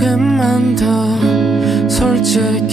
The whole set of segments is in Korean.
조금만 더 솔직했었다면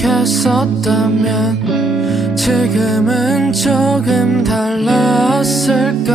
지금은 조금 달랐을까?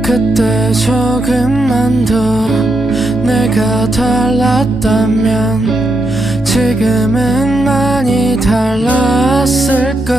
그때 조금만 더 내가 달랐다면 지금은 많이 달랐을까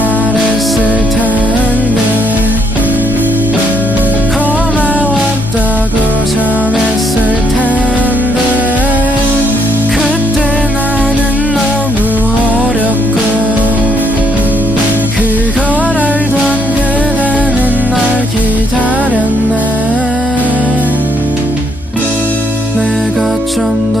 좀 더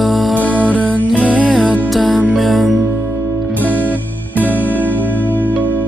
어른이었다면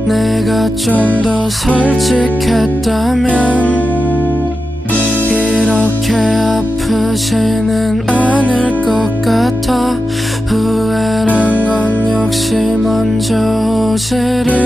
내가 좀 더 솔직했다면 이렇게 아프지는 않을 것 같아 후회란 건 역시 먼저 오지를